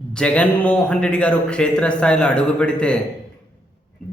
జగన్మోహన్ రెడ్డి గారు క్షేత్రస్థాయిలో అడుగు పెడితే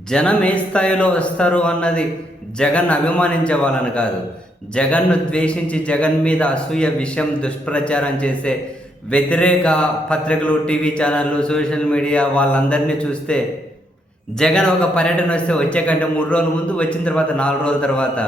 జనం ఏ స్థాయిలో వస్తారు అన్నది జగన్ అభిమానించే వాళ్ళని కాదు. జగన్ను ద్వేషించి జగన్ మీద అసూయ విషయం దుష్ప్రచారం చేసే వ్యతిరేక పత్రికలు టీవీ ఛానళ్ళు సోషల్ మీడియా వాళ్ళందరినీ చూస్తే జగన్ ఒక పర్యటన వస్తే వచ్చే కంటే మూడు రోజుల ముందు వచ్చిన తర్వాత నాలుగు రోజుల తర్వాత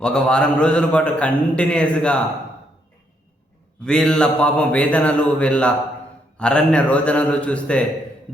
ఒక వారం రోజుల పాటు కంటిన్యూస్గా వీళ్ళ పాపం వేదనలు వీళ్ళ అరణ్య రోదనలు చూస్తే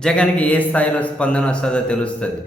జగన్కి ఏ స్థాయిలో స్పందన వస్తుందో తెలుస్తుంది.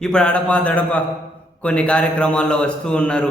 ఇప్పుడు అడప దడప కొన్ని కార్యక్రమాల్లో వస్తూ ఉన్నారు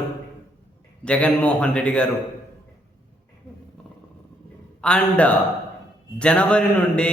జగన్మోహన్ రెడ్డి గారు. అండ్ జనవరి నుండి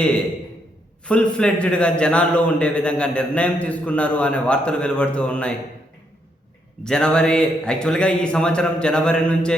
ఫుల్ ఫ్లెడ్జ్డ్గా జనాల్లో ఉండే విధంగా నిర్ణయం తీసుకున్నారు అనే వార్తలు వెలువడుతూ ఉన్నాయి. జనవరి యాక్చువల్గా ఈ సంవత్సరం జనవరి నుంచే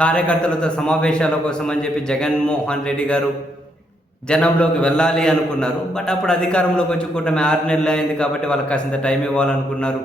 కార్యకర్తలతో సమావేశాల కోసం అని చెప్పి జగన్మోహన్ రెడ్డి గారు జనంలోకి వెళ్ళాలి అనుకున్నారు. బట్ అప్పుడు అధికారంలోకి వచ్చి కూటమి ఆరు నెలలు అయింది కాబట్టి వాళ్ళకి కాసింత టైం ఇవ్వాలనుకున్నారు.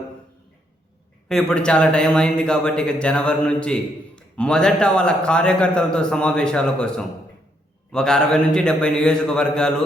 ఇప్పుడు చాలా టైం అయింది కాబట్టి ఇక జనవరి నుంచి మొదట వాళ్ళ కార్యకర్తలతో సమావేశాల కోసం ఒక అరవై నుంచి డెబ్బై నియోజకవర్గాలు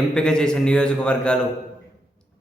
ఎంపిక చేసిన నియోజకవర్గాలు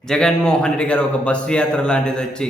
జగన్మోహన్ రెడ్డి గారు ఒక బస్సు యాత్ర లాంటిది వచ్చి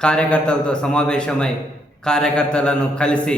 కార్యకర్తలతో సమావేశమై కార్యకర్తలను కలిసి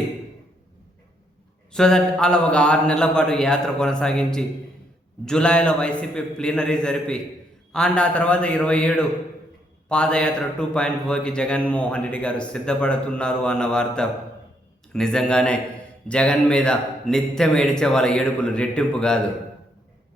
సో దట్ అలా ఒక ఆరు నెలల పాటు యాత్ర కొనసాగించి జూలైలో వైసీపీ ప్లీనరీ జరిపి అండ్ ఆ తర్వాత ఇరవై ఏడు పాదయాత్ర టూ పాయింట్ ఫోర్కి జగన్మోహన్ రెడ్డి గారు సిద్ధపడుతున్నారు అన్న వార్త. నిజంగానే జగన్ మీద నిత్యం ఏడిచే వాళ్ళ ఏడుపులు రెట్టింపు కాదు.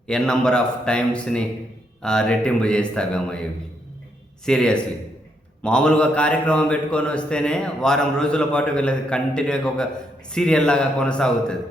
ఎన్ నంబర్ ఆఫ్ టైమ్స్ని రెట్టింపు చేస్తాగమ్మా ఇవి సీరియస్లీ మామూలుగా కార్యక్రమం పెట్టుకొని వస్తేనే వారం రోజుల పాటు వీళ్ళది కంటిన్యూగా ఒక సీరియల్ లాగా కొనసాగుతుంది.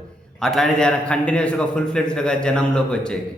అట్లాంటిది ఆయన కంటిన్యూస్గా ఫుల్ ఫ్లెడ్స్గా జనంలోకి వచ్చేది.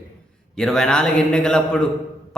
ఇరవై నాలుగు ఎన్నికలప్పుడు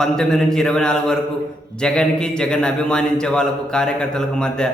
పంతొమ్మిది నుంచి ఇరవై నాలుగు వరకు జగన్కి జగన్ అభిమానించే వాళ్ళకు కార్యకర్తలకు మధ్య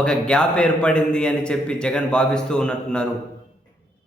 ఒక గ్యాప్ ఏర్పడింది అని చెప్పి జగన్ భావిస్తూ ఉన్నట్టున్నారు.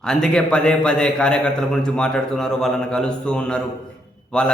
అందుకే పదే పదే కార్యకర్తల గురించి మాట్లాడుతున్నారు వాళ్ళని కలుస్తూ ఉన్నారు వాళ్ళ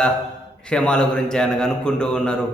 క్షేమాల గురించి ఆయన కనుక్కుంటూ ఉన్నారు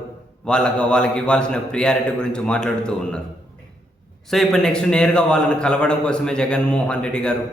వాళ్ళకు వాళ్ళకి ఇవ్వాల్సిన ప్రియారిటీ గురించి మాట్లాడుతూ ఉన్నారు. సో ఇప్పుడు నెక్స్ట్ నేరుగా వాళ్ళని కలవడం కోసమే జగన్మోహన్ రెడ్డి గారు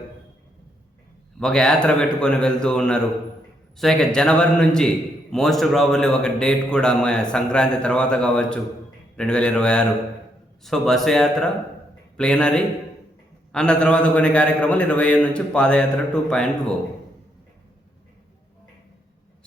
ఒక యాత్ర పెట్టుకొని వెళ్తూ ఉన్నారు. సో ఇక జనవరి నుంచి మోస్ట్ ప్రాబబ్లీ ఒక డేట్ కూడా సంక్రాంతి తర్వాత కావచ్చు రెండు వేల ఇరవై ఆరు. సో బస్సు యాత్ర ప్లేనరీ అన్న తర్వాత కొన్ని కార్యక్రమాలు ఇరవై ఏడు నుంచి పాదయాత్ర టూ పాయింట్ ఓ.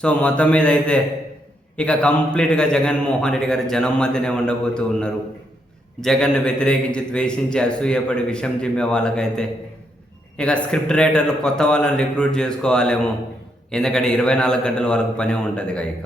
సో మొత్తం మీద అయితే ఇక కంప్లీట్గా జగన్మోహన్ రెడ్డి గారు జనం మధ్యనే ఉండబోతూ ఉన్నారు. జగన్ను వ్యతిరేకించి ద్వేషించి అసూయపడి విషం చిమ్మే వాళ్ళకైతే ఇక స్క్రిప్ట్ రైటర్లు కొత్త వాళ్ళని రిక్రూట్ చేసుకోవాలేమో. ఎందుకంటే ఇరవై నాలుగు గంటలు వాళ్ళకి పనే ఉంటుంది ఇక ఇక.